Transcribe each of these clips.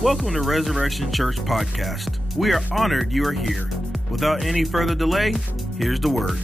Welcome to Resurrection Church Podcast. We are honored you are here. Without any further delay, here's the word.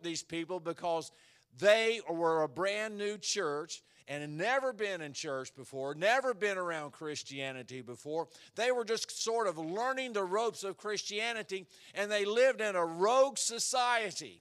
These people because they were a brand new church and had never been in church before, never been around Christianity before. They were just sort of learning the ropes of Christianity and they lived in a rogue society.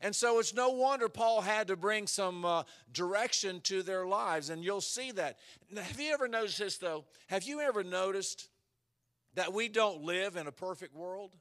And so it's no wonder Paul had to bring some uh, direction to their lives, and you'll see that. Have you ever noticed this, though? Have you ever noticed that we don't live in a perfect world?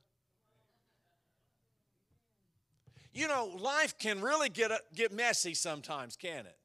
You know, life can really get, uh, get messy sometimes, can it?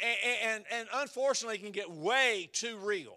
And, and, and unfortunately, it can get way too real.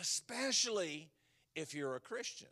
Especially if you're a Christian.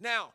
Now,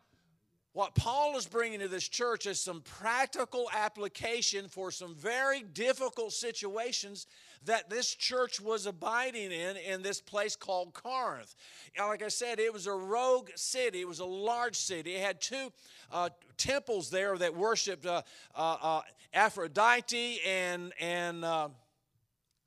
what Paul is bringing to this church is some practical application for some very difficult situations that this church was abiding in in this place called Corinth. Like I said, it was a rogue city, it was a large city. It had two uh, temples there that worshiped uh, uh, uh Aphrodite and, and uh,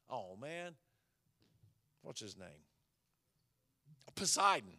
oh man, what's his name? Poseidon.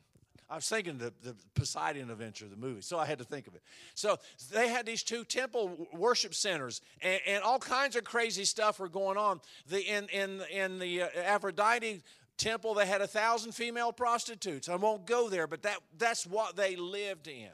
I was thinking the, the Poseidon Adventure, the movie, so I had to think of it. So they had these two temple worship centers, and, and all kinds of crazy stuff were going on. The, in, in, in the uh, Aphrodite temple, they had a thousand female prostitutes. I won't go there, but that, that's what they lived in.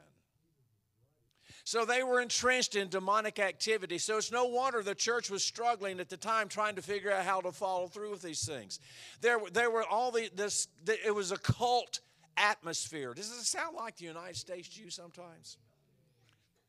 So they were entrenched in demonic activity. So it's no wonder the church was struggling at the time trying to figure out how to follow through with these things. There, there were all the this. It was a cult atmosphere. Does it sound like the United States to you sometimes?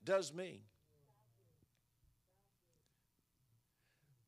Does me.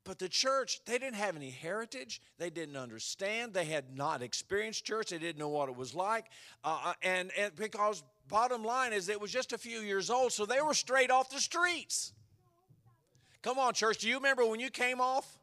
But the church, they didn't have any heritage. They didn't understand. They had not experienced church. They didn't know what it was like. Uh, uh and, and because, bottom line is, it was just a few years old, so they were straight off the streets. Come on, church. Do you remember when you came off?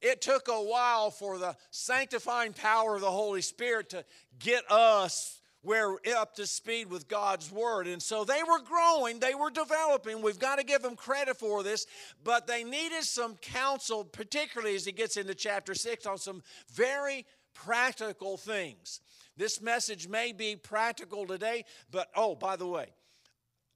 It took a while for the sanctifying power of the Holy Spirit to get us where up to speed with God's word. And so they were growing, they were developing. We've got to give them credit for this, but they needed some counsel, particularly as he gets into chapter 6, on some very practical things. This message may be practical today, but oh, by the way,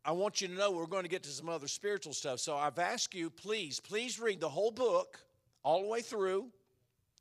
I want you to know we're going to get to some other spiritual stuff. So I've asked you, please, please read the whole book all the way through.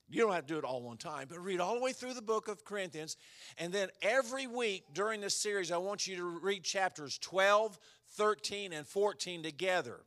You don't have to do it all one time, but read all the way through the book of Corinthians. And then every week during this series, I want you to read chapters 12, 13, and 14 together.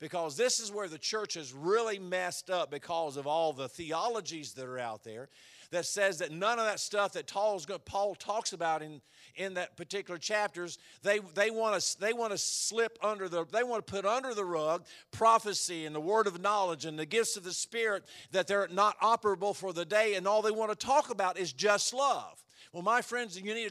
Because this is where the church has really messed up because of all the theologies that are out there that says that none of that stuff that Paul talks about in, in that particular chapters, they, they want to they want to slip under the they want to put under the rug prophecy and the word of knowledge and the gifts of the Spirit that they're not operable for the day, and all they want to talk about is just love. Well, my friends, you need a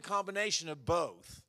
combination of both.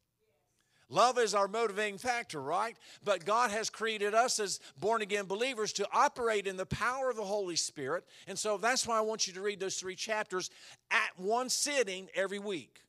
Love is our motivating factor, right? But God has created us as born again believers to operate in the power of the Holy Spirit. And so that's why I want you to read those three chapters at one sitting every week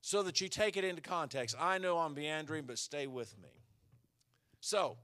so that you take it into context. I know I'm meandering, but stay with me. So,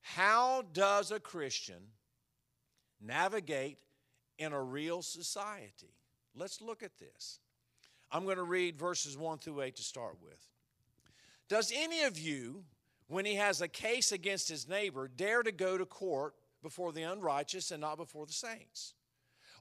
how does a Christian navigate in a real society? Let's look at this. I'm going to read verses 1 through 8 to start with. Does any of you, when he has a case against his neighbor, dare to go to court before the unrighteous and not before the saints?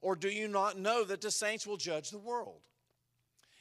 Or do you not know that the saints will judge the world?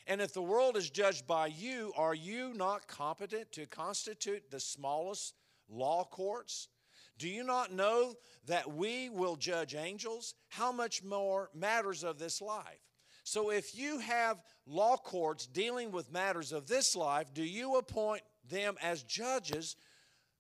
And if the world is judged by you, are you not competent to constitute the smallest law courts? Do you not know that we will judge angels? How much more matters of this life? So if you have law courts dealing with matters of this life, do you appoint them as judges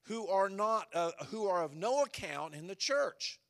who are not uh, who are of no account in the church?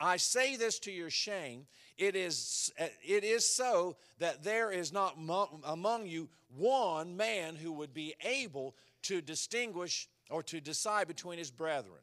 I say this to your shame. It is, uh, it is so that there is not among you one man who would be able to distinguish or to decide between his brethren.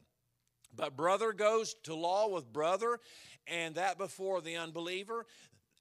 But brother goes to law with brother, and that before the unbeliever.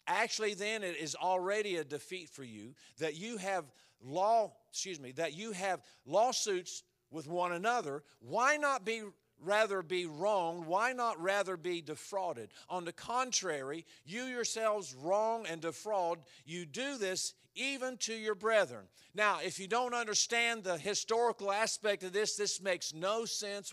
Actually, then it is already a defeat for you that you have law, excuse me, that you have lawsuits with one another, why not be rather be wronged? Why not rather be defrauded? On the contrary, you yourselves wrong and defraud. You do this even to your brethren. Now, if you don't understand the historical aspect of this, this makes no sense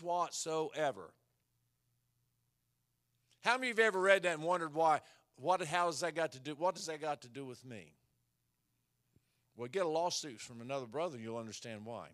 whatsoever. How many of you have ever read that and wondered why? What, how has that got to do? What does that got to do with me? Well, get a lawsuit from another brother, you'll understand why.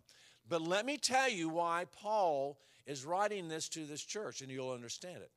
But let me tell you why Paul is writing this to this church, and you'll understand it.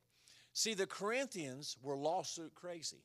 See, the Corinthians were lawsuit crazy.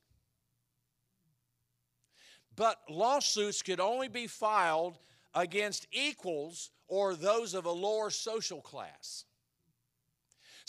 But lawsuits could only be filed against equals or those of a lower social class.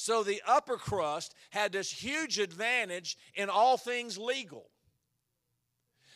So the upper crust had this huge advantage in all things legal.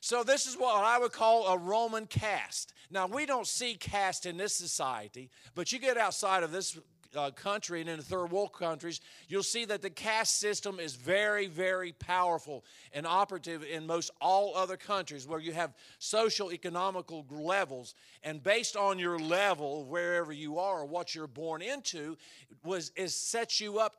So, this is what I would call a Roman caste. Now, we don't see caste in this society, but you get outside of this uh, country and in the third world countries, you'll see that the caste system is very, very powerful and operative in most all other countries where you have social economical levels. And based on your level, wherever you are or what you're born into, was is sets you up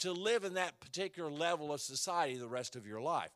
to live in that particular level of society the rest of your life.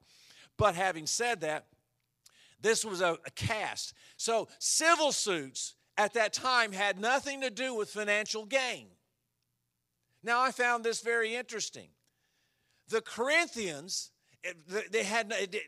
But having said that, this was a, a caste. So civil suits at that time had nothing to do with financial gain. Now, I found this very interesting. The Corinthians, eh, they had the,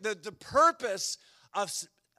the, the purpose of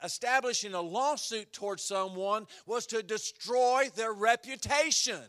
establishing a lawsuit towards someone was to destroy their reputation.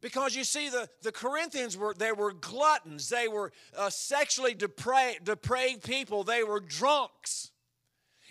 Because you see, the, the Corinthians were they were gluttons, they were uh, sexually depraved, depraved people, they were drunks.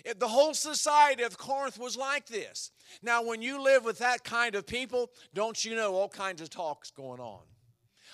It, the whole society of Corinth was like this. Now, when you live with that kind of people, don't you know all kinds of talks going on?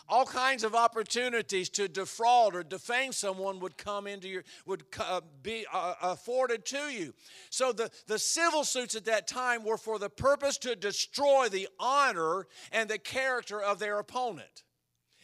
all kinds of opportunities to defraud or defame someone would come into your would uh, be uh, afforded to you. So the, the civil suits at that time were for the purpose to destroy the honor and the character of their opponent.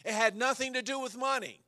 It had nothing to do with money.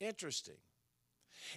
Interesting.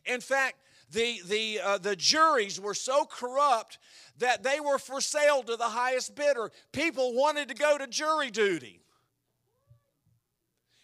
In fact the, the, uh, the juries were so corrupt that they were for sale to the highest bidder. People wanted to go to jury duty.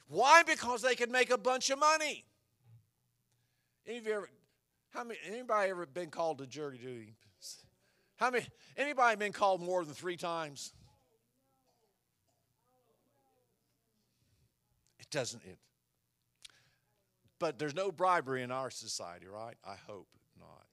Why? Because they could make a bunch of money. Any of you ever, how many, anybody ever been called to jury duty? How many, anybody been called more than three times? It doesn't, it. But there's no bribery in our society, right? I hope not.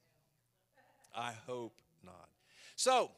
I hope not. So,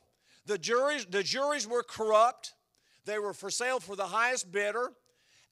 the juries, the juries were corrupt. They were for sale for the highest bidder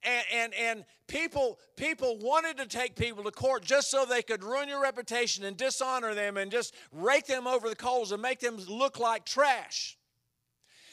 and, and, and people, people wanted to take people to court just so they could ruin your reputation and dishonor them and just rake them over the coals and make them look like trash.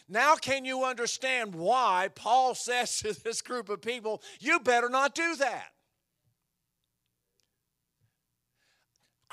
Now, can you understand why Paul says to this group of people, you better not do that?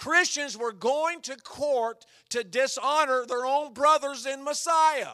Christians were going to court to dishonor their own brothers in Messiah.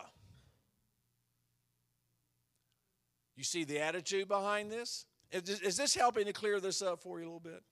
You see the attitude behind this? Is this helping to clear this up for you a little bit?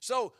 So,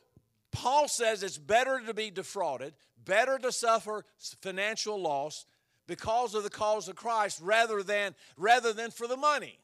Paul says it's better to be defrauded, better to suffer financial loss because of the cause of Christ rather than, rather than for the money.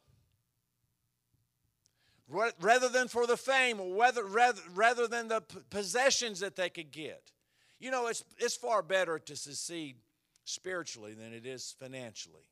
Rather than for the fame, or rather, rather, than the possessions that they could get. You know, it's, it's far better to succeed spiritually than it is financially.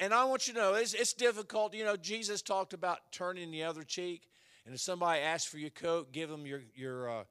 And I want you to know it's, it's difficult. You know, Jesus talked about turning the other cheek. And if somebody asks for your coat, give them your, your uh,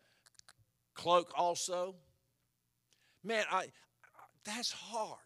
cloak also. Man, I, that's hard.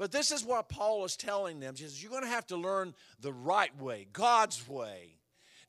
But this is what Paul is telling them. He says, You're going to have to learn the right way, God's way.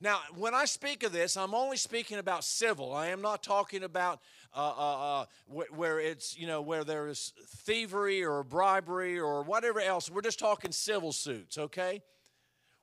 Now, when I speak of this, I'm only speaking about civil. I am not talking about uh, uh, uh, where it's, you know, where there is thievery or bribery or whatever else. We're just talking civil suits, okay?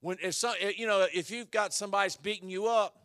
When if some, you know, if you've got somebody's beating you up,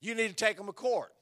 you need to take them to court.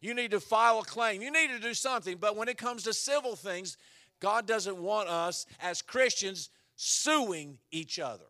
You need to file a claim. You need to do something. But when it comes to civil things, God doesn't want us as Christians suing each other.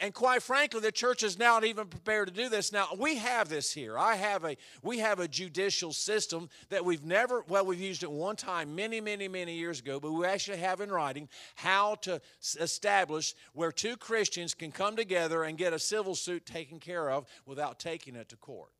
And quite frankly, the church is not even prepared to do this. Now we have this here. I have a we have a judicial system that we've never well we've used it one time many many many years ago, but we actually have in writing how to establish where two Christians can come together and get a civil suit taken care of without taking it to court.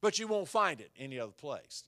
But you won't find it any other place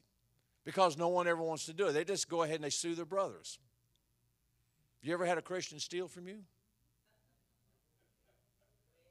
because no one ever wants to do it. They just go ahead and they sue their brothers. You ever had a Christian steal from you?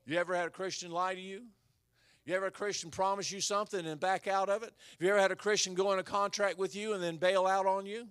You ever had a Christian lie to you? You ever had a Christian promise you something and back out of it? Have you ever had a Christian go in a contract with you and then bail out on you?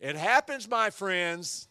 It happens, my friends.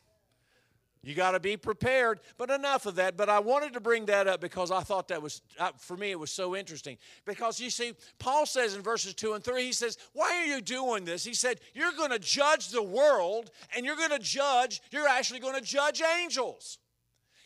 You got to be prepared. But enough of that. But I wanted to bring that up because I thought that was, uh, for me, it was so interesting. Because you see, Paul says in verses 2 and 3, he says, Why are you doing this? He said, You're going to judge the world and you're going to judge, you're actually going to judge angels.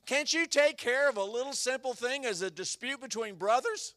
Can't you take care of a little simple thing as a dispute between brothers?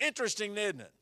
Interesting, isn't it?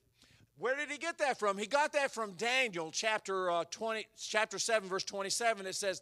Where did he get that from? He got that from Daniel chapter uh, 20, chapter 7, verse 27. It says,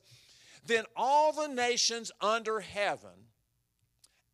Then all the nations under heaven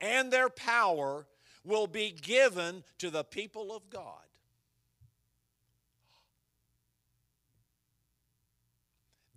and their power will be given to the people of God.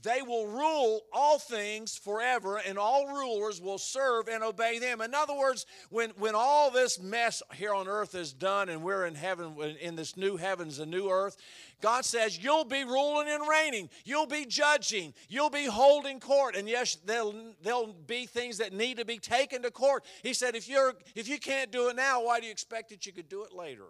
They will rule all things forever, and all rulers will serve and obey them. In other words, when, when all this mess here on earth is done and we're in heaven, in this new heavens and new earth, God says, You'll be ruling and reigning. You'll be judging. You'll be holding court. And yes, there'll, there'll be things that need to be taken to court. He said, if, you're, if you can't do it now, why do you expect that you could do it later?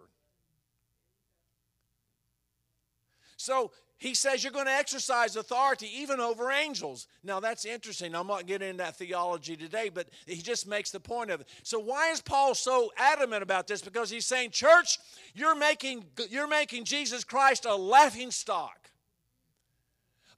So he says you're going to exercise authority even over angels. Now that's interesting. I'm not getting into that theology today, but he just makes the point of it. So why is Paul so adamant about this? Because he's saying, church, you're making you're making Jesus Christ a laughing stock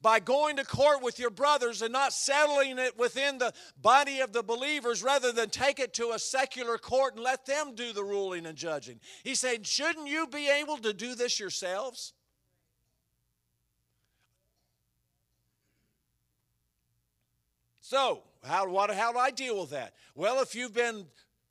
by going to court with your brothers and not settling it within the body of the believers rather than take it to a secular court and let them do the ruling and judging. He's saying, shouldn't you be able to do this yourselves? So, how, what, how do I deal with that? Well, if you've been,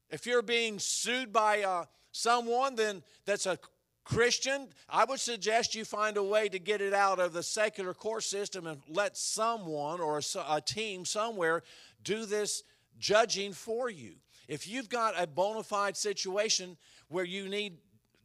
if you're being sued by uh, someone, then that's a Christian, I would suggest you find a way to get it out of the secular court system and let someone or a, a team somewhere do this judging for you. If you've got a bona fide situation where you need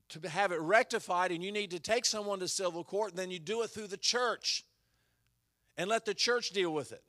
to have it rectified and you need to take someone to civil court, then you do it through the church and let the church deal with it.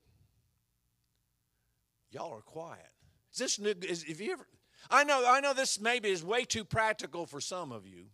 Y'all are quiet. Is this new? Is, if you ever, I know, I know this maybe is way too practical for some of you,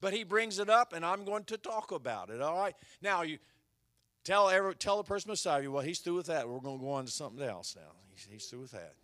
but he brings it up, and I'm going to talk about it. All right. Now you tell every, tell the person beside you, well, he's through with that. We're going to go on to something else now. He's, he's through with that.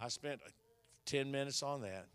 I spent ten minutes on that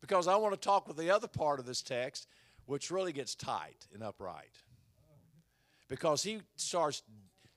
because I want to talk with the other part of this text, which really gets tight and upright. Because he starts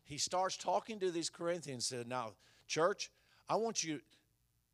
he starts talking to these Corinthians and said, Now, church, I want you,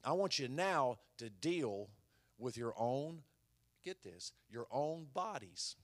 I want you now to deal with your own, get this, your own bodies.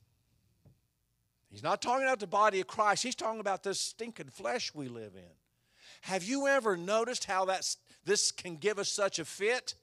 He's not talking about the body of Christ, he's talking about this stinking flesh we live in. Have you ever noticed how that's, this can give us such a fit?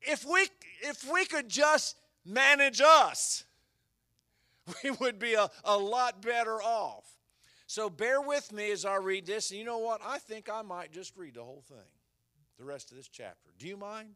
If we, if we could just manage us, we would be a, a lot better off. So bear with me as I read this. And you know what? I think I might just read the whole thing, the rest of this chapter. Do you mind?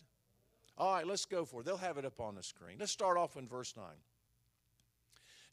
All right, let's go for it. They'll have it up on the screen. Let's start off in verse 9.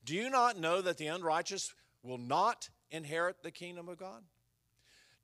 Do you not know that the unrighteous will not inherit the kingdom of God?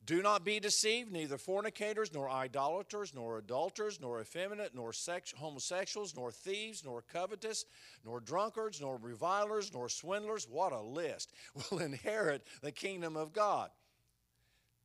Do not be deceived, neither fornicators, nor idolaters, nor adulterers, nor effeminate, nor sex, homosexuals, nor thieves, nor covetous, nor drunkards, nor revilers, nor swindlers, what a list, will inherit the kingdom of God.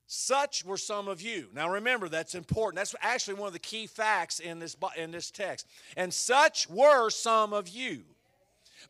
Such were some of you. Now remember, that's important. That's actually one of the key facts in this, in this text. And such were some of you.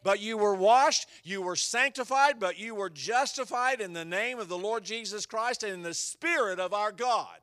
But you were washed, you were sanctified, but you were justified in the name of the Lord Jesus Christ and in the Spirit of our God.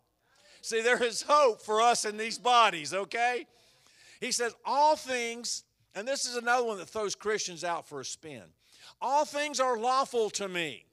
See, there is hope for us in these bodies, okay? He says, All things, and this is another one that throws Christians out for a spin. All things are lawful to me.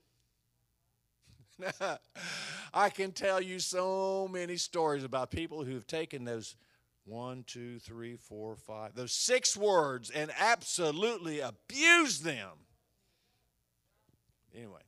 I can tell you so many stories about people who've taken those one, two, three, four, five, those six words and absolutely abuse them. Anyway,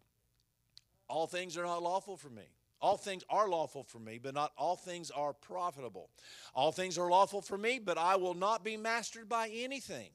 all things are not lawful for me. All things are lawful for me, but not all things are profitable. All things are lawful for me, but I will not be mastered by anything.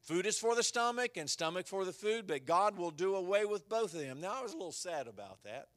Food is for the stomach and stomach for the food, but God will do away with both of them. Now, I was a little sad about that.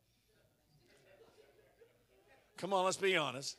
Come on, let's be honest.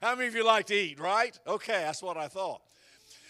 How many of you like to eat, right? Okay, that's what I thought.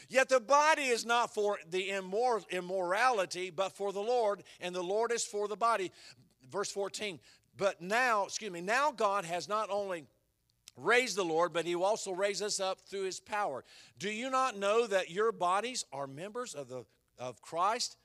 Yet the body is not for the immor- immorality, but for the Lord, and the Lord is for the body. Verse 14. But now, excuse me, now God has not only raised the Lord, but he will also raise us up through his power. Do you not know that your bodies are members of the of Christ?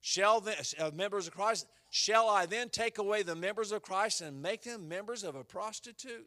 Shall the uh, members of Christ? Shall I then take away the members of Christ and make them members of a prostitute?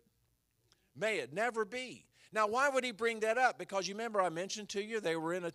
May it never be. Now, why would he bring that up? Because you remember I mentioned to you they were in a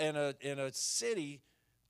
in a in a city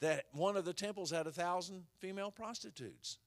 that one of the temples had a thousand female prostitutes.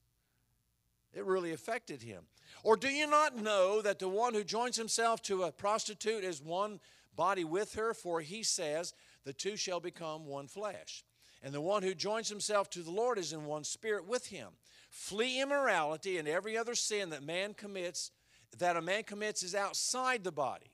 It really affected him. Or do you not know that the one who joins himself to a prostitute is one body with her? For he says, the two shall become one flesh. And the one who joins himself to the Lord is in one spirit with him. Flee immorality and every other sin that man commits, that a man commits is outside the body.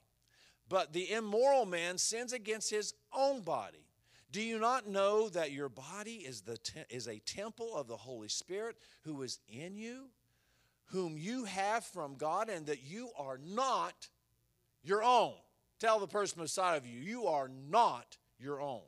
But the immoral man sins against his own body. Do you not know that your body is, the te- is a temple of the Holy Spirit who is in you, whom you have from God, and that you are not your own? Tell the person beside of you, you are not your own.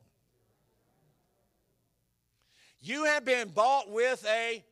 You have been bought with a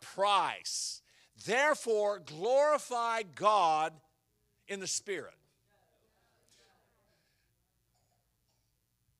price. Therefore, glorify God in the Spirit.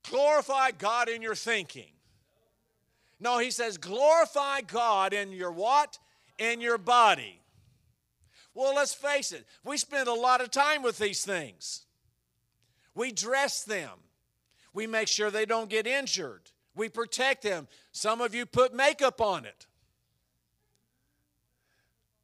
Glorify God in your thinking. No, he says, glorify God in your what? In your body. Well, let's face it, we spend a lot of time with these things. We dress them, we make sure they don't get injured, we protect them. Some of you put makeup on it.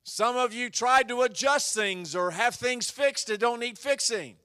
Some of you tried to adjust things or have things fixed that don't need fixing.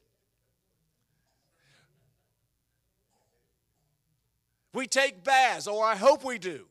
We take baths, or I hope we do.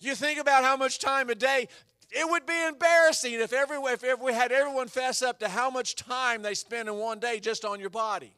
You think about how much time a day, it would be embarrassing if, every, if, if we had everyone fess up to how much time they spend in one day just on your body.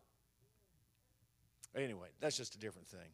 Anyway, that's just a different thing.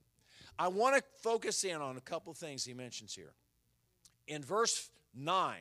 I want to focus in on a couple things he mentions here. In verse 9,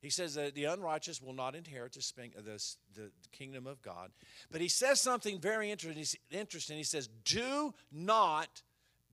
he says that the unrighteous will not inherit the, the, kingdom of God. But he says something very interesting. He says, Do not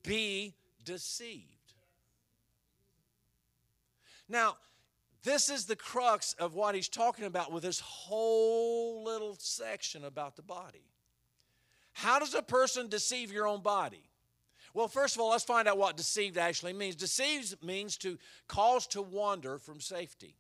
be deceived. Now, this is the crux of what he's talking about with this whole little section about the body. How does a person deceive your own body? Well, first of all, let's find out what deceived actually means. Deceived means to cause to wander from safety.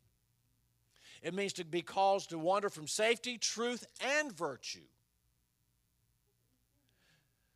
It means to be caused to wander from safety, truth, and virtue.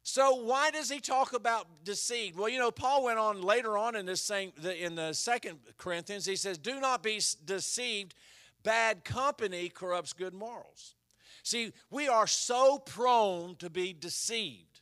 So why does he talk about deceived? Well, you know, Paul went on later on in this same in the second Corinthians. He says, "Do not be deceived. Bad company corrupts good morals." See, we are so prone to be deceived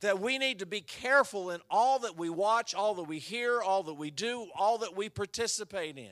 that we need to be careful in all that we watch, all that we hear, all that we do, all that we participate in.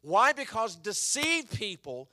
Why? Because deceived people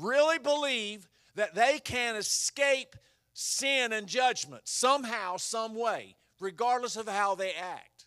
really believe that they can escape sin and judgment somehow, some way, regardless of how they act.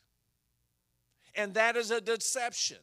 And that is a deception.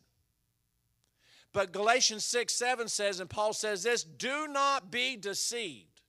But Galatians 6 7 says, and Paul says this do not be deceived.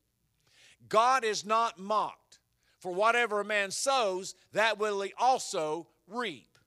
God is not mocked. For whatever a man sows, that will he also reap.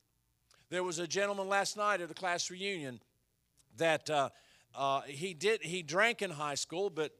There was a gentleman last night at a class reunion that uh, uh, he did he drank in high school, but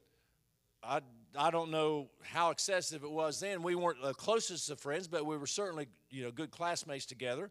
I I don't know how excessive it was then. We weren't the closest of friends, but we were certainly you know good classmates together.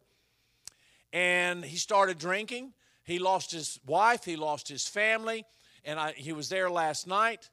And he started drinking. He lost his wife. He lost his family. And I, he was there last night.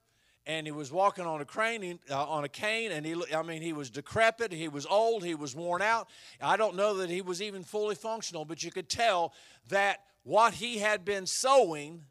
And he was walking on a crane, uh, on a cane, and he, I mean, he was decrepit, he was old, he was worn out. I don't know that he was even fully functional, but you could tell that what he had been sowing,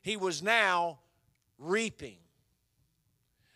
he was now reaping.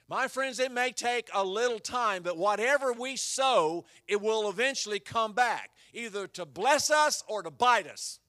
My friends, it may take a little time, but whatever we sow, it will eventually come back, either to bless us or to bite us.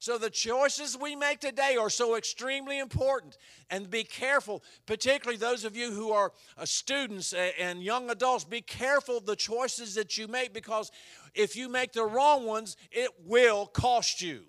So the choices we make today are so extremely important. And be careful, particularly those of you who are uh, students and young adults, be careful of the choices that you make because if you make the wrong ones, it will cost you.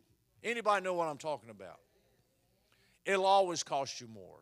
Anybody know what I'm talking about? It'll always cost you more.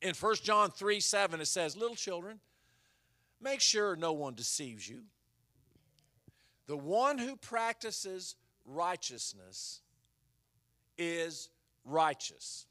In 1 John 3 7, it says, Little children, make sure no one deceives you. The one who practices righteousness is righteous,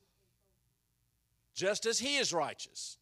just as he is righteous.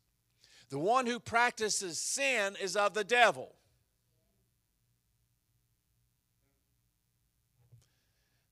The one who practices sin is of the devil.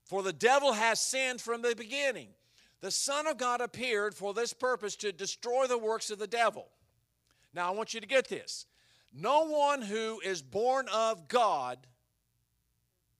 For the devil has sinned from the beginning. The Son of God appeared for this purpose to destroy the works of the devil. Now, I want you to get this. No one who is born of God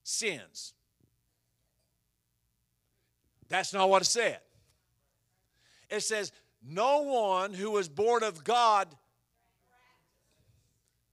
sins. That's not what it said. It says, No one who was born of God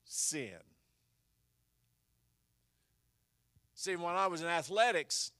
sin. See, when I was in athletics,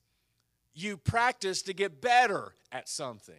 you practice to get better at something.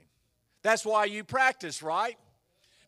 That's why you practice, right?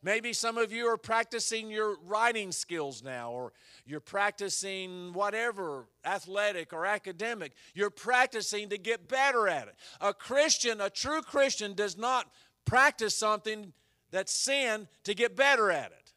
Maybe some of you are practicing your writing skills now, or you're practicing whatever, athletic or academic. You're practicing to get better at it. A Christian, a true Christian, does not practice something that's sin to get better at it.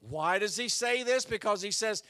Why does he say this? Because he says,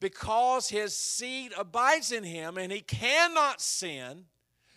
because his seed abides in him and he cannot sin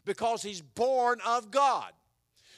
because he's born of God.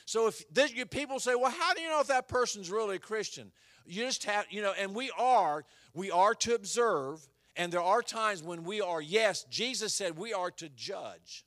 So if this, people say, well, how do you know if that person's really a Christian? You just have, you know, and we are, we are to observe, and there are times when we are, yes, Jesus said we are to judge.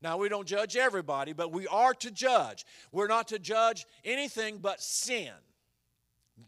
Now, we don't judge everybody, but we are to judge. We're not to judge anything but sin.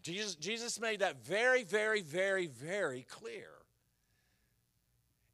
Jesus, Jesus made that very, very, very, very clear.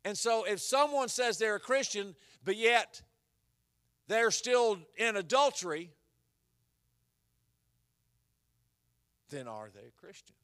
And so, if someone says they're a Christian, but yet they're still in adultery, then are they a Christian?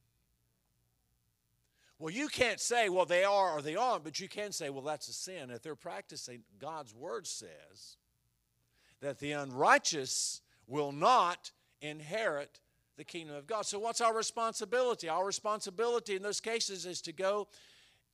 Well, you can't say, well, they are or they aren't, but you can say, well, that's a sin. If they're practicing, God's word says that the unrighteous will not inherit the kingdom of God. So, what's our responsibility? Our responsibility in those cases is to go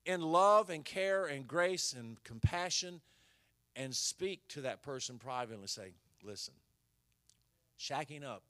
in love and care and grace and compassion and speak to that person privately say, listen, shacking up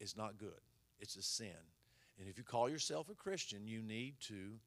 is not good. It's a sin. And if you call yourself a Christian, you need to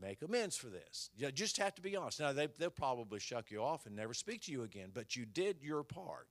make amends for this. You just have to be honest. Now, they, they'll probably shuck you off and never speak to you again, but you did your part.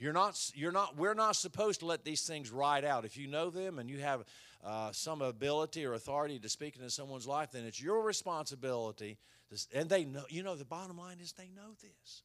You're not, you're not, we're not supposed to let these things ride out. If you know them and you have uh, some ability or authority to speak into someone's life, then it's your responsibility. To, and they know, you know, the bottom line is they know this.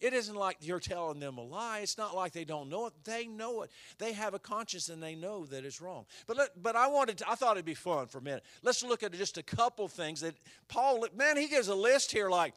It isn't like you're telling them a lie. It's not like they don't know it. They know it. They have a conscience and they know that it's wrong. But let, but I wanted to, I thought it'd be fun for a minute. Let's look at just a couple things that Paul man he gives a list here like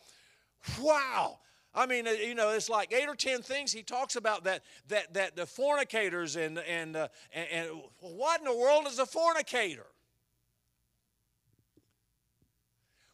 wow I mean, uh, you know, it's like eight or ten things he talks about that that that the fornicators and and uh, and, and what in the world is a fornicator?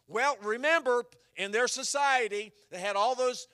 Well, remember in their society they had all those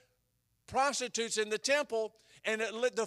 prostitutes in the temple, and it, the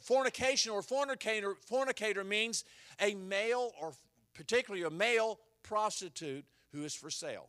fornication or fornicator fornicator means a male or particularly a male prostitute who is for sale.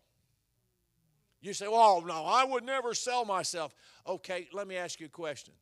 You say, well, no, I would never sell myself. Okay, let me ask you a question.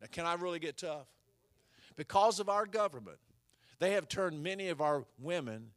Now, can I really get tough? Because of our government, they have turned many of our women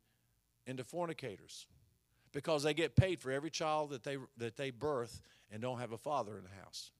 into fornicators because they get paid for every child that they, that they birth and don't have a father in the house.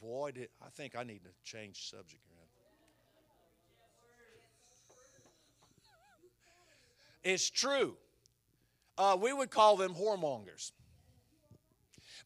Boy, did, I think I need to change subject here. It's true. uh, we would call them whoremongers.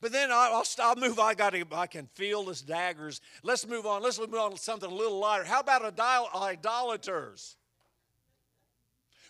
But then I'll, I'll move. I got. I can feel this daggers. Let's move on. Let's move on to something a little lighter. How about idolaters?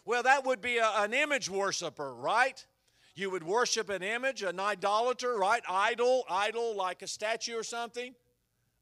Well, that would be a, an image worshiper, right? You would worship an image, an idolater, right? Idol, idol, like a statue or something.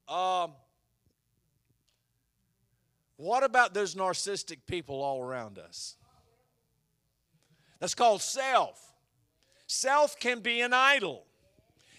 Um, what about those narcissistic people all around us? That's called self. Self can be an idol.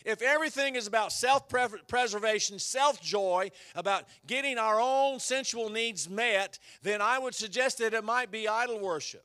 If everything is about self preservation, self joy, about getting our own sensual needs met, then I would suggest that it might be idol worship.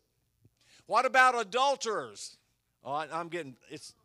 What about adulterers? Oh, I, am getting it's.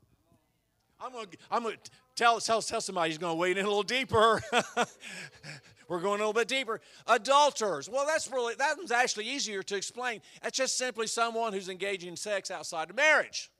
I'm gonna I'm gonna tell tell tell somebody he's gonna wade in a little deeper. We're going a little bit deeper. Adulterers. Well, that's really that one's actually easier to explain. That's just simply someone who's engaging in sex outside of marriage.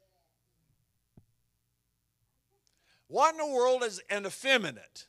What in the world is an effeminate?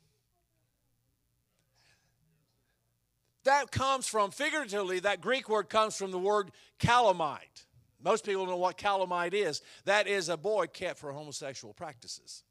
That comes from, figuratively, that Greek word comes from the word catamite. Most people know what catamite is. That is a boy kept for homosexual practices.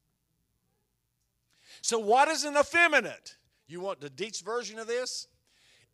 So, what is an effeminate? You want the Dietz version of this?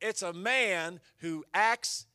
It's a man who acts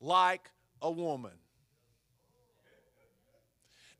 like a woman.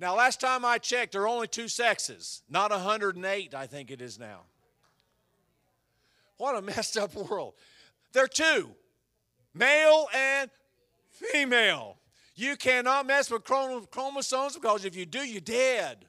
Now, last time I checked, there are only two sexes, not 108, I think it is now. What a messed up world. There are two male and female. You cannot mess with chromosomes because if you do, you're dead.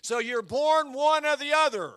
So you're born one or the other.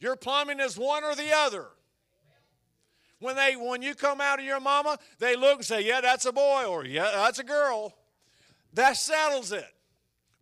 Your plumbing is one or the other. When they when you come out of your mama, they look and say, "Yeah, that's a boy," or "Yeah, that's a girl." That settles it,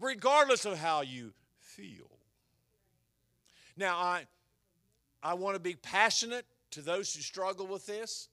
regardless of how you feel. Now, I, I want to be passionate to those who struggle with this.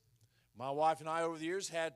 My wife and I, over the years, had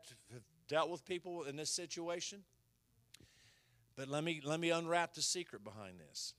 dealt with people in this situation. But let me, let me unwrap the secret behind this.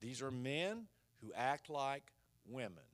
These are men who act like women.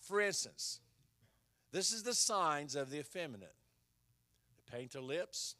For instance, this is the signs of the effeminate They paint their lips,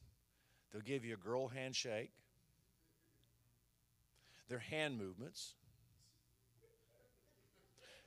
they'll give you a girl handshake, their hand movements,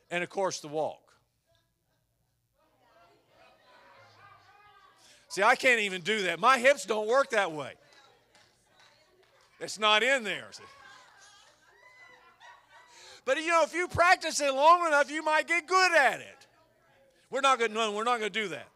and of course the walk. See, I can't even do that. My hips don't work that way. It's not in there. See? But you know, if you practice it long enough, you might get good at it. We're not going to. We're not going to do that.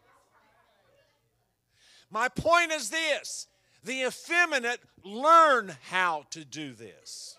My point is this the effeminate learn how to do this.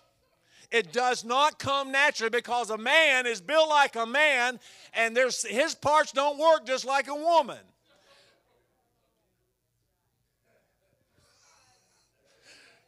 It does not come naturally because a man is built like a man and there's, his parts don't work just like a woman.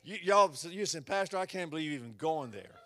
You, y'all, you said, Pastor, I can't believe you even going there.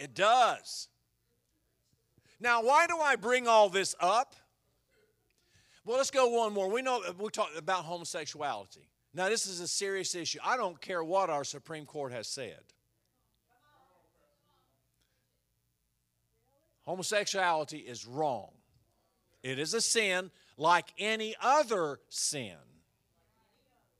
It does. Now, why do I bring all this up? Well, let's go one more. We know we talk about homosexuality. Now, this is a serious issue. I don't care what our Supreme Court has said. Homosexuality is wrong. It is a sin like any other sin.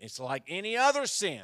It's like any other sin.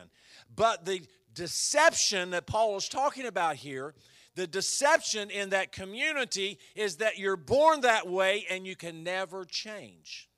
But the deception that Paul is talking about here the deception in that community is that you're born that way and you can never change.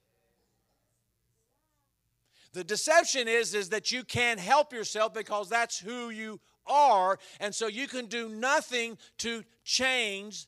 The deception is, is that you can't help yourself because that's who you are, and so you can do nothing to change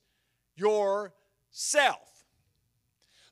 yourself.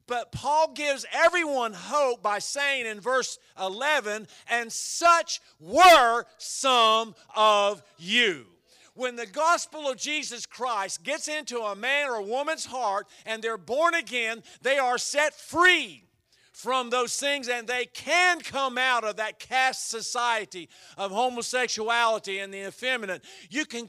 But Paul gives everyone hope by saying in verse 11, and such were some of you when the gospel of Jesus Christ gets into a man or a woman's heart and they're born again, they are set free from those things and they can come out of that caste society of homosexuality and the effeminate. You can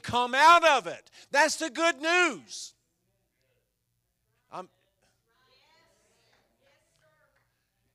come out of it. That's the good news.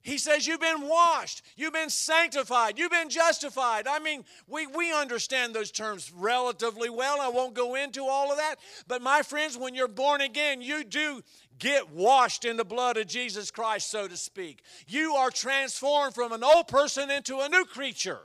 He says, You've been washed, you've been sanctified, you've been justified. I mean, we, we understand those terms relatively well. I won't go into all of that. But my friends, when you're born again, you do get washed in the blood of Jesus Christ, so to speak. You are transformed from an old person into a new creature.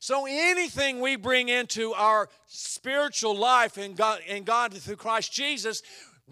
So anything we bring into our spiritual life in God, in God through Christ Jesus,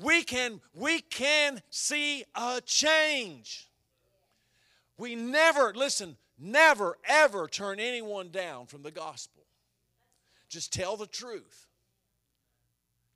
we can, we can see a change. We never, listen, never, ever turn anyone down from the gospel. Just tell the truth.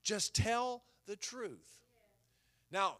Just tell the truth. Now,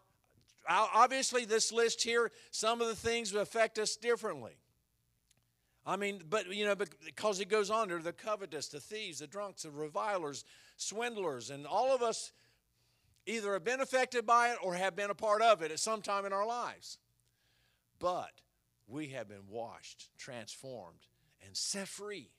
obviously, this list here, some of the things affect us differently. I mean, but you know, because it goes on there, the covetous, the thieves, the drunks, the revilers, swindlers, and all of us either have been affected by it or have been a part of it at some time in our lives. But we have been washed, transformed, and set free.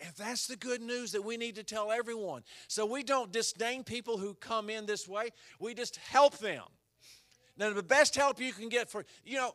And that's the good news that we need to tell everyone. So we don't disdain people who come in this way, we just help them. Now, the best help you can get for, you know,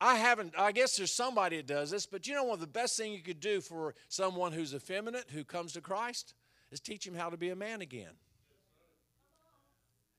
I haven't, I guess there's somebody that does this, but you know, one of the best things you could do for someone who's effeminate who comes to Christ is teach him how to be a man again.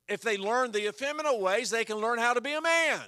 If they learn the effeminate ways, they can learn how to be a man.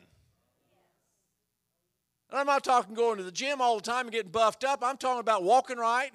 And I'm not talking going to the gym all the time and getting buffed up. I'm talking about walking right.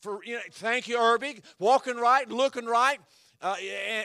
For you know, thank you, Irby. Walking right, looking right, uh,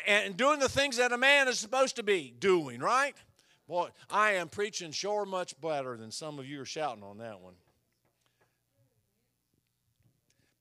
and, and doing the things that a man is supposed to be doing, right? Boy, I am preaching sure much better than some of you are shouting on that one.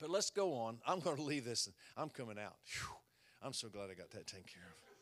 But let's go on. I'm going to leave this. I'm coming out. Whew. I'm so glad I got that taken care of.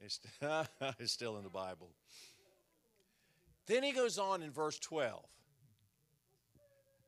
It's, it's still in the Bible. Then he goes on in verse 12.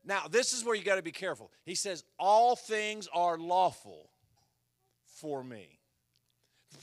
Now, this is where you got to be careful. He says, All things are lawful for me.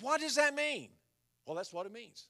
What does that mean? Well, that's what it means.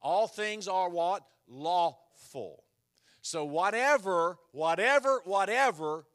All things are what? Lawful. So, whatever, whatever, whatever,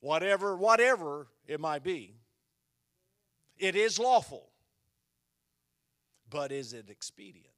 whatever, whatever it might be, it is lawful. But is it expedient?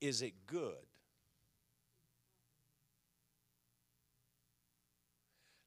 Is it good?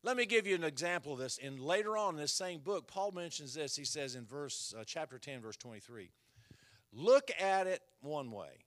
Let me give you an example of this. In later on in this same book, Paul mentions this. He says in verse uh, chapter 10 verse 23. Look at it one way.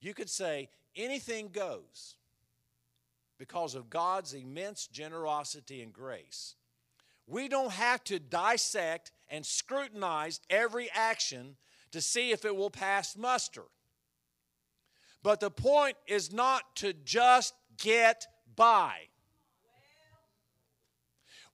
You could say anything goes because of God's immense generosity and grace. We don't have to dissect and scrutinize every action to see if it will pass muster. But the point is not to just get by.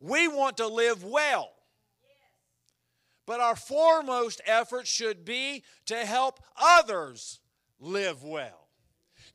We want to live well. But our foremost effort should be to help others live well.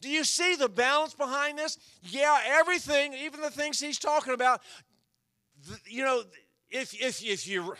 Do you see the balance behind this? Yeah, everything, even the things he's talking about, you know, if, if, if you,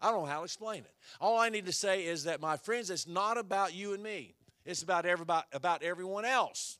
I don't know how to explain it. All I need to say is that, my friends, it's not about you and me, it's about, everybody, about everyone else.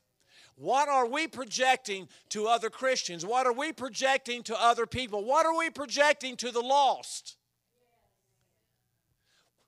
What are we projecting to other Christians? What are we projecting to other people? What are we projecting to the lost?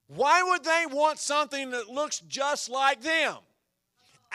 Why would they want something that looks just like them?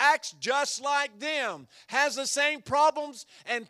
Acts just like them, has the same problems, and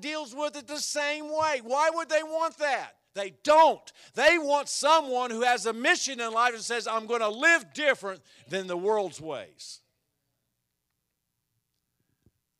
deals with it the same way. Why would they want that? They don't. They want someone who has a mission in life and says, I'm going to live different than the world's ways.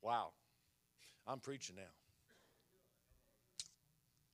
Wow. I'm preaching now.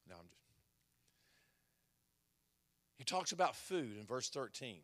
No, I'm just. He talks about food in verse 13.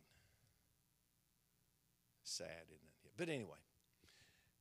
Sad, isn't it? But anyway,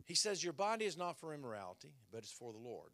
he says, Your body is not for immorality, but it's for the Lord.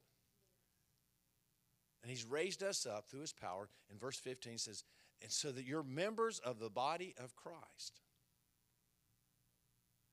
And he's raised us up through his power. In verse 15 says, And so that you're members of the body of Christ.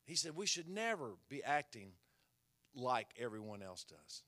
He said, We should never be acting like everyone else does.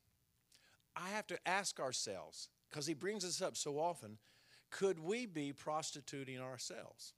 I have to ask ourselves, because he brings us up so often, could we be prostituting ourselves?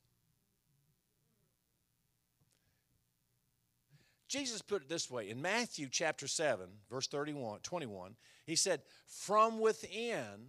Jesus put it this way in Matthew chapter 7, verse 31, 21, he said, From within,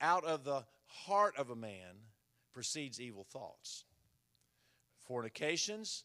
out of the heart of a man proceeds evil thoughts fornications,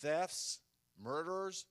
thefts, murders,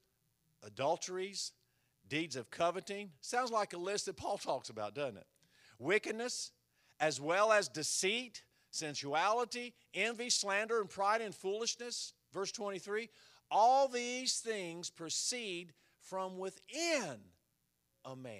adulteries, deeds of coveting. Sounds like a list that Paul talks about, doesn't it? Wickedness, as well as deceit, sensuality, envy, slander, and pride and foolishness. Verse 23 all these things proceed from within a man.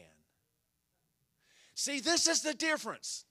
See, this is the difference.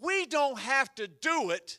We don't have to do it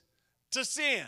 to sin.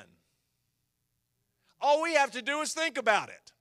All we have to do is think about it.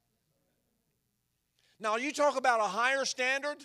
Now, you talk about a higher standard.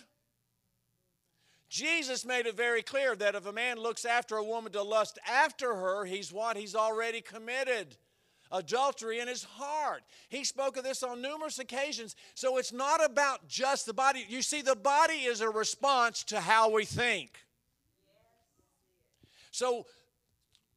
Jesus made it very clear that if a man looks after a woman to lust after her, he's what? He's already committed adultery in his heart. He spoke of this on numerous occasions. So it's not about just the body. You see, the body is a response to how we think. So,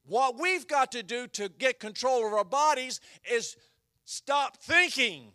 what we've got to do to get control of our bodies is stop thinking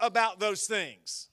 about those things.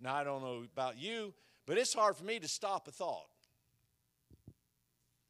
Now, I don't know about you, but it's hard for me to stop a thought.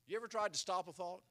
You ever tried to stop a thought?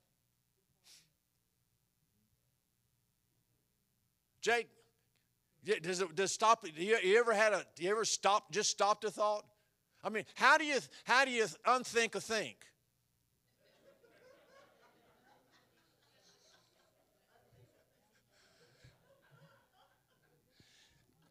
Jake, does it does stop? You, you ever had a? You ever stop? Just stopped a thought? I mean, how do you how do you unthink a think?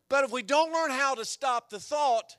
But if we don't learn how to stop the thought,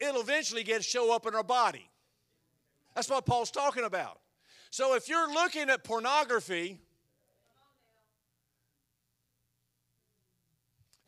it'll eventually get show up in our body. That's what Paul's talking about. So if you're looking at pornography,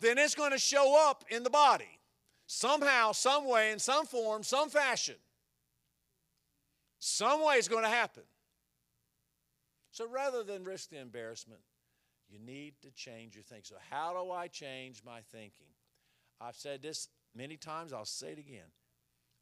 then it's going to show up in the body somehow, some way, in some form, some fashion. Some way it's going to happen. So rather than risk the embarrassment, you need to change your thinking. So, how do I change my thinking? I've said this many times, I'll say it again.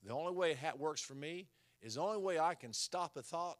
The only way it works for me is the only way I can stop a thought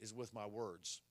is with my words.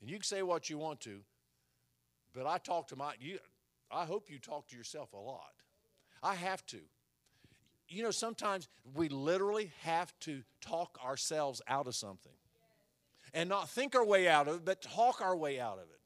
And you can say what you want to, but I talk to my you I hope you talk to yourself a lot. I have to. You know, sometimes we literally have to talk ourselves out of something. And not think our way out of it, but talk our way out of it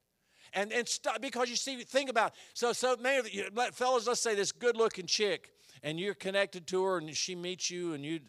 and and stop because you see, think about it. so so many of you fellas. Let's say this good-looking chick, and you're connected to her, and she meets you, and you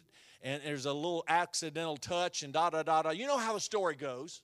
and there's a little accidental touch, and da da da da. You know how the story goes.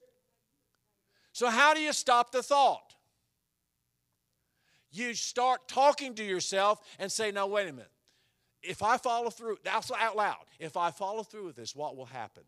So how do you stop the thought? You start talking to yourself and say, "Now wait a minute. If I follow through, that's out loud. If I follow through with this, what will happen?"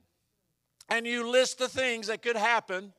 And you list the things that could happen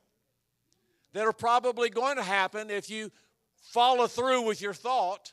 that are probably going to happen if you follow through with your thought.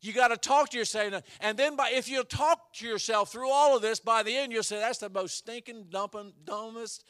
You got to talk to yourself. And then by, if you talk to yourself through all of this, by the end you'll say, that's the most stinking, dumping, dumbest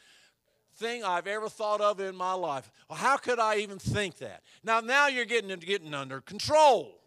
thing I've ever thought of in my life. Well, how could I even think that? Now, now you're getting, getting under control.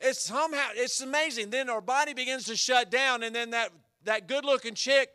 It's somehow, it's amazing. Then our body begins to shut down, and then that, that good looking chick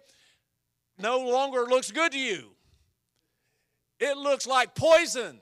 no longer looks good to you. It looks like poison.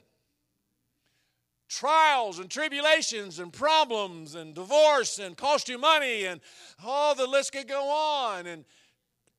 Trials and tribulations and problems and divorce and cost you money and all the list could go on and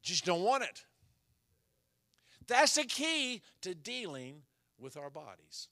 just don't want it. That's the key to dealing with our bodies.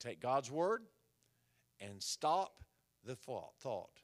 Take God's word and stop the thought.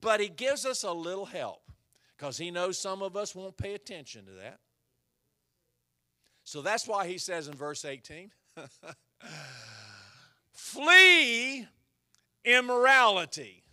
But He gives us a little help because He knows some of us won't pay attention to that. So that's why he says in verse 18 flee immorality.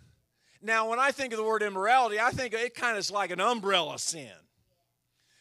Now, when I think of the word immorality, I think it kind of is like an umbrella sin.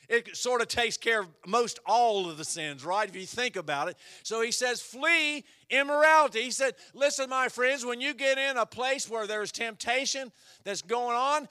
It sort of takes care of most all of the sins, right? If you think about it. So he says, flee immorality. He said, listen, my friends, when you get in a place where there's temptation that's going on,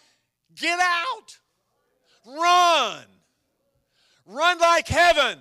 get out. Run. Run like heaven.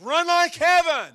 Run like heaven.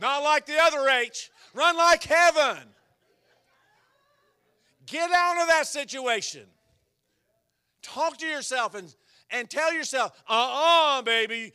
Not like the other H. Run like heaven. Get out of that situation. Talk to yourself and, and tell yourself, uh uh-uh, uh, baby,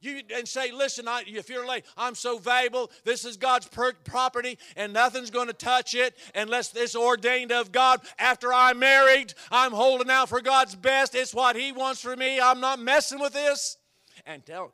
You, and say, listen, I, if you're late, I'm so valuable. This is God's per- property, and nothing's going to touch it unless it's ordained of God. After I'm married, I'm holding out for God's best. It's what He wants for me. I'm not messing with this. And tell,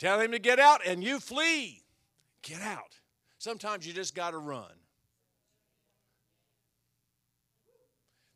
tell Him to get out, and you flee. Get out. Sometimes you just got to run.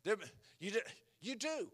There, you, do, you do.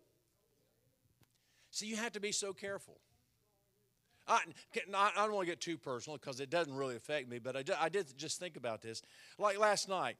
See, you have to be so careful. I, I don't want to get too personal because it doesn't really affect me, but I did, I did just think about this. Like last night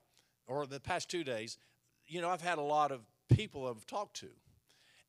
or the past two days, you know, I've had a lot of people I've talked to.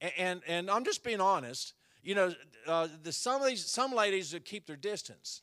And, and, and I'm just being honest. You know, uh, the, some of these, some ladies that keep their distance,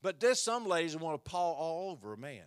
but there's some ladies that want to paw all over a man.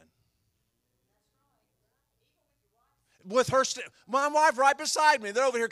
With her, st- my wife right beside me, they're over here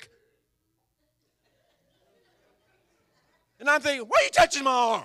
And I'm thinking, why are you touching my arm?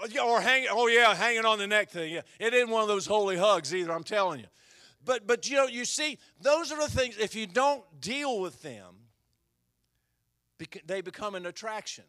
Oh, or hang, oh yeah, hanging on the neck thing. Yeah, it isn't one of those holy hugs either. I'm telling you. But but you know, you see, those are the things. If you don't deal with them, they become an attraction.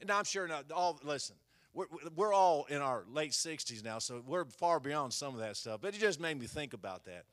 And I'm sure not all. Listen, we're, we're all in our late 60s now, so we're far beyond some of that stuff. But it just made me think about that.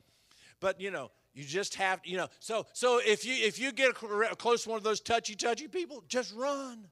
But you know, you just have, you know. So so if you if you get close to one of those touchy touchy people, just run.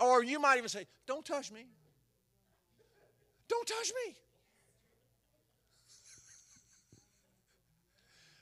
Or you might even say, "Don't touch me. Don't touch me."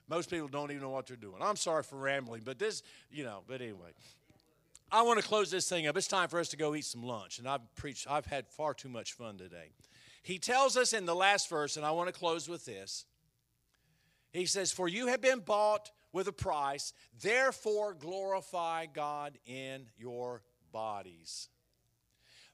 Most people don't even know what they're doing. I'm sorry for rambling, but this, you know, but anyway. I want to close this thing up. It's time for us to go eat some lunch. And I've preached, I've had far too much fun today. He tells us in the last verse, and I want to close with this he says, For you have been bought with a price, therefore glorify God in your bodies.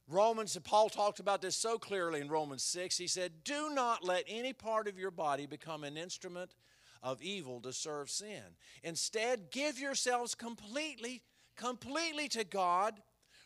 Romans, Paul talked about this so clearly in Romans 6. He said, Do not let any part of your body become an instrument of evil to serve sin. Instead, give yourselves completely, completely to God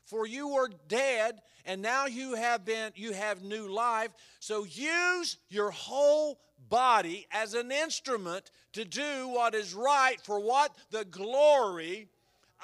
for you were dead and now you have been you have new life so use your whole body as an instrument to do what is right for what the glory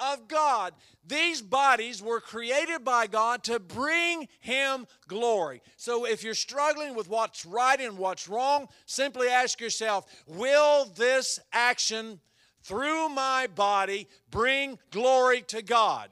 of God. These bodies were created by God to bring Him glory. So if you're struggling with what's right and what's wrong, simply ask yourself Will this action through my body bring glory to God?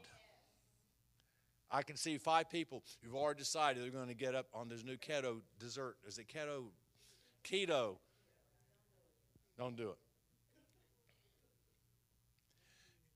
I can see five people who've already decided they're going to get up on this new keto dessert. Is it keto? Keto. Don't do it.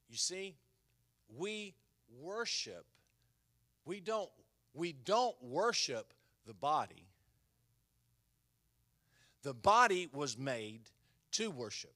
You see, we worship. We don't we don't worship the body. The body was made to worship.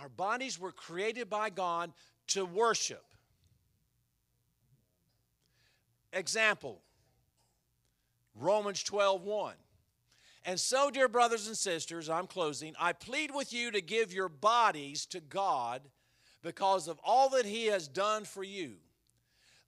Our bodies were created by God to worship. Example Romans 12 1. And so, dear brothers and sisters, I'm closing. I plead with you to give your bodies to God because of all that He has done for you.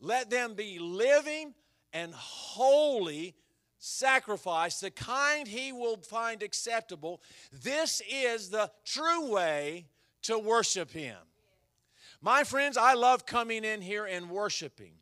Let them be living and holy sacrifice, the kind He will find acceptable. This is the true way to worship Him. My friends, I love coming in here and worshiping.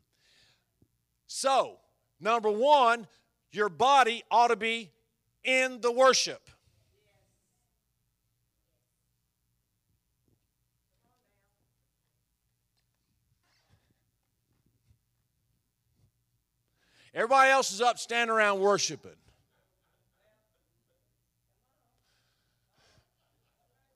So, number one, your body ought to be in the worship. Everybody else is up standing around worshiping.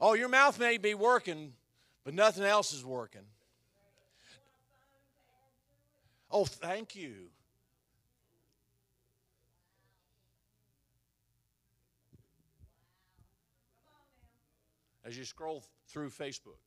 Oh, your mouth may be working, but nothing else is working. Oh, thank you. As you scroll through Facebook,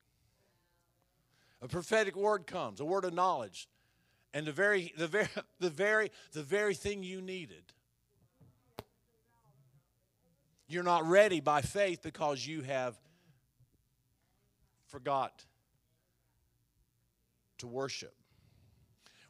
a prophetic word comes, a word of knowledge, and the very, the very, the very, the very thing you needed. You're not ready by faith because you have forgot to worship.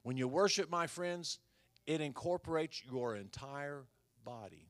When you worship, my friends, it incorporates your entire body.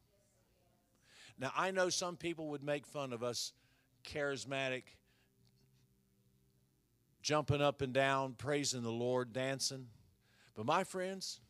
Now, I know some people would make fun of us charismatic, jumping up and down, praising the Lord, dancing. But my friends,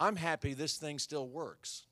I'm happy this thing still works.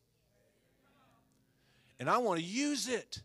And I want to use it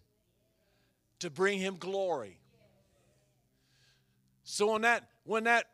to bring him glory. So when that when that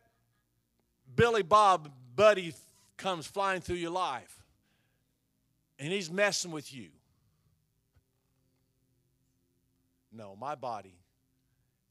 Billy Bob buddy comes flying through your life and he's messing with you. No, my body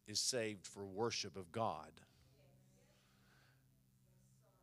is saved for worship of God.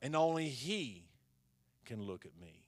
And only he can look at me.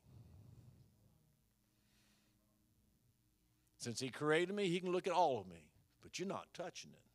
Since he created me, he can look at all of me, but you're not touching it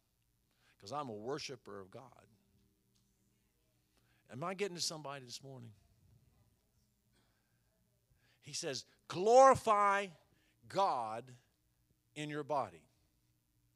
because I'm a worshiper of God. Am I getting to somebody this morning? He says, glorify God in your body.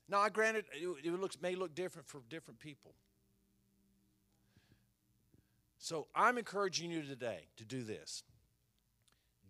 Now, I granted it, looks, may look different for different people. So I'm encouraging you today to do this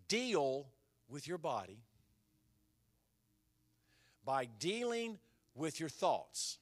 deal with your body by dealing with your thoughts.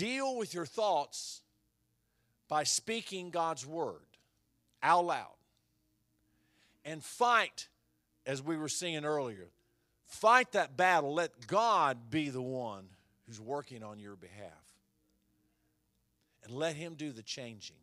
Deal with your thoughts by speaking God's word out loud. And fight, as we were singing earlier, fight that battle. Let God be the one who's working on your behalf. And let Him do the changing.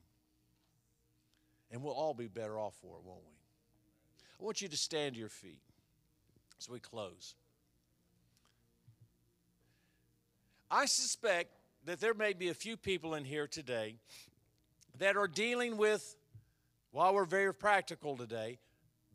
And we'll all be better off for it, won't we? I want you to stand to your feet as we close. I suspect that there may be a few people in here today that are dealing with, while we're very practical today,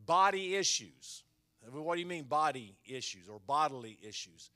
body issues. What do you mean, body issues or bodily issues?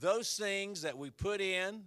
Those things that we put in,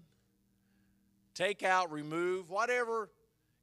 take out, remove, whatever.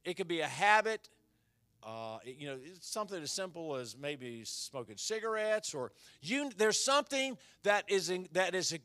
It could be a habit. Uh, you know, it's something as simple as maybe smoking cigarettes, or you. There's something that is in, that is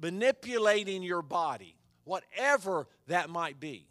manipulating your body whatever that might be.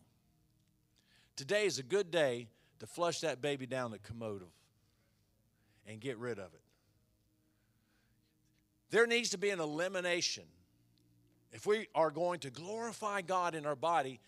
Today is a good day to flush that baby down the commode and get rid of it. There needs to be an elimination. If we are going to glorify God in our body,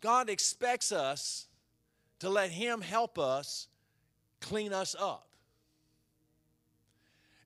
God expects us to let Him help us clean us up.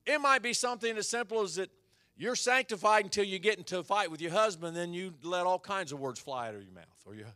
It might be something as simple as that you're sanctified until you get into a fight with your husband, then you let all kinds of words fly out of your mouth, or your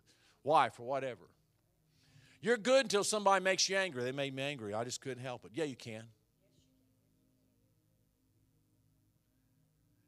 wife, or whatever. You're good until somebody makes you angry. They made me angry. I just couldn't help it. Yeah, you can.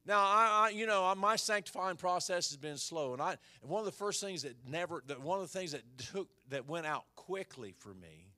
Now, I, I, you know, my sanctifying process has been slow, and I, one of the first things that never, that one of the things that took, that went out quickly for me.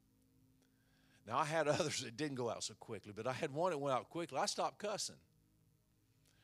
Now, I had others that didn't go out so quickly, but I had one that went out quickly. I stopped cussing.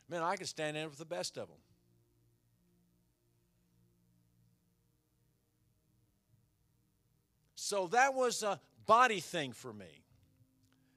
Man, I could stand in with the best of them. So that was a body thing for me.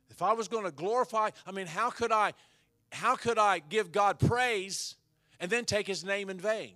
If I was going to glorify, I mean, how could I how could I give God praise and then take his name in vain?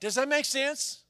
Does that make sense?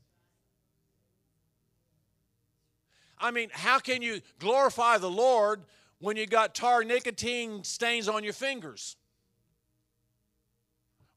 I mean, how can you glorify the Lord when you got tar nicotine stains on your fingers?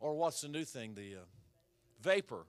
Or what's the new thing? The uh, vapor,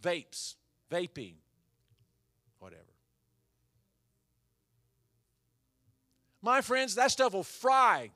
vapes, vaping, whatever. My friends, that stuff will fry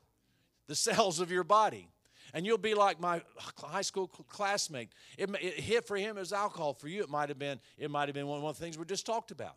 the cells of your body. And you'll be like my high school classmate. It, it hit for him as alcohol. For you, it might have been it might have been one, one of the things we just talked about.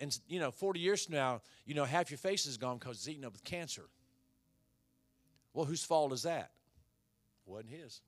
And you know, 40 years from now, you know, half your face is gone because it's eaten up with cancer. Well, whose fault is that? Wasn't his.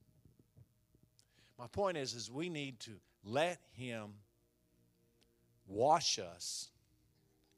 My point is, is we need to let Him wash us,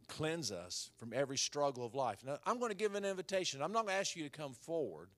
cleanse us from every struggle of life. Now, I'm going to give an invitation. I'm not going to ask you to come forward,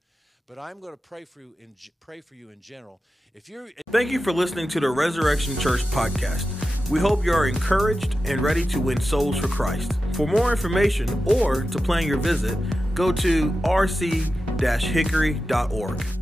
but I'm going to pray for you in pray for you in general. If you're Thank you for listening to the Resurrection Church podcast. We hope you are encouraged and ready to win souls for Christ. For more information or to plan your visit, go to rc-hickory.org.